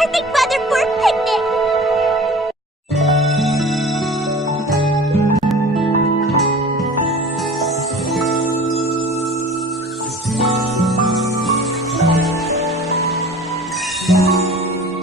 perfect weather for a picnic.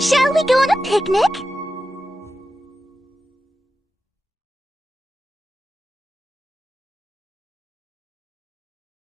Shall we go on a picnic?